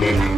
Oh,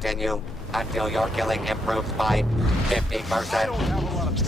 continue until your killing improves by 50%. I don't have a lot of.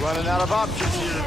Running out of options here.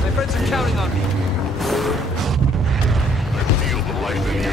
My friends are counting on me. I feel the life in you.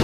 You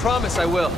promise I will.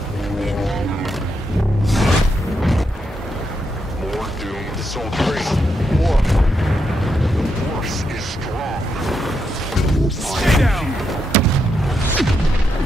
More doom, doomed soldiers. War. The force is strong. Stay down!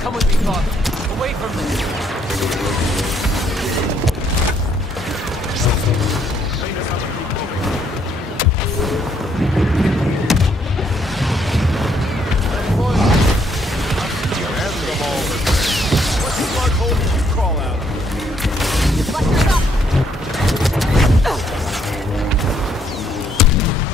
Come with me, Father. Away from this.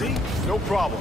See? No problem.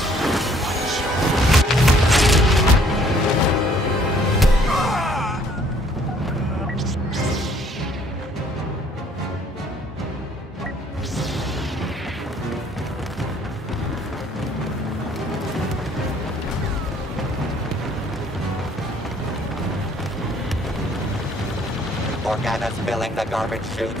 Organa's filling the garbage chutes.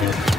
Death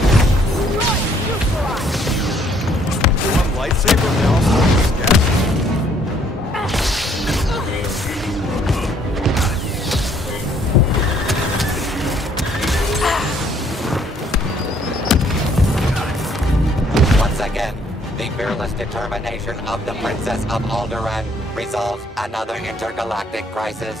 fearless determination of the Princess of Alderaan resolves another intergalactic crisis.